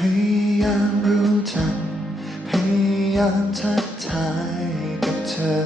พยายามรู้จัก พยายามทักทายกับเธอ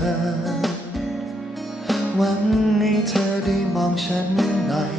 หวังให้เธอได้มองฉันหน่อย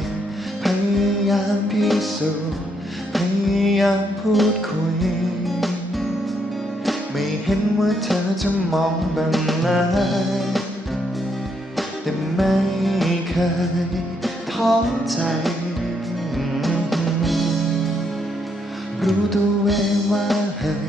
พยายามพิสูจน์พยายามพูดคุย ไม่เห็นว่าเธอจะมองบ้างไหมแต่ไม่เคยท้อใจ รู้ตัวเองว่าเฮ้ย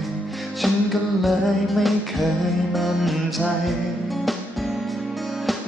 ฉันก็เลยไม่เคยมั่นใจ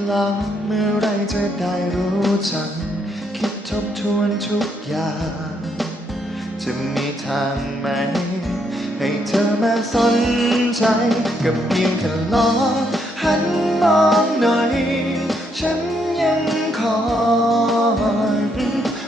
แล้วเมื่อไรจะได้รู้จัก คิดทบทวนทุกอย่าง จะมีทางไหม ให้เธอมาสนใจ กับเพียงแค่ลอหันมองหน่อย ฉันยังคอย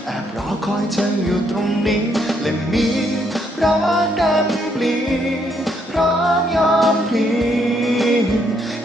แอบรอคอยเธออยู่ตรงนี้และมี รักดำปลีพร้อมยอมพลี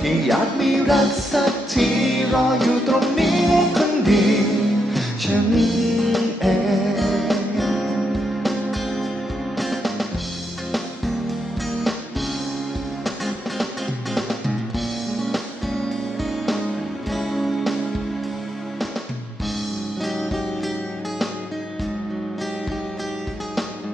ที่อยากมีรักสักทีรออยู่ตรงนี้คนดีฉัน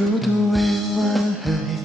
รู้ตัวเองว่าเฮ้ย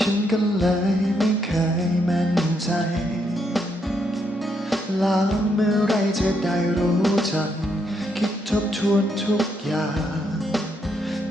ฉันก็เลยไม่เคยมั่นใจ แล้วเมื่อไรจะได้รู้จัก คิดทบทวนทุกอย่าง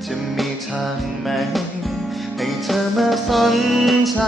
จะมีทางไหม ให้เธอมาสนใจ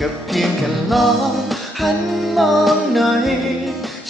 กับเพียงแค่ลองหันมองหน่อย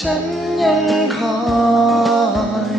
ฉันยังคอย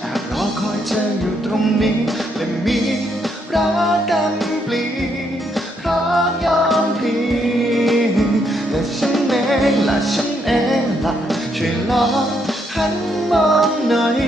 แอบรอคอยเธออยู่ตรงนี้ และฉันเองและฉันเองล่ะช่วยลองหันมองหน่อย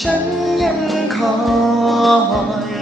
ฉันยังคอย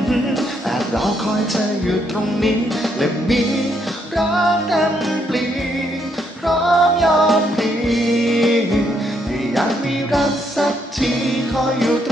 แอบรอคอยเธออยู่ตรงนี้ และมีรักดำปลีพร้อมยอมพลีที่อยากมีรักสักทีคอยอยู่ตรง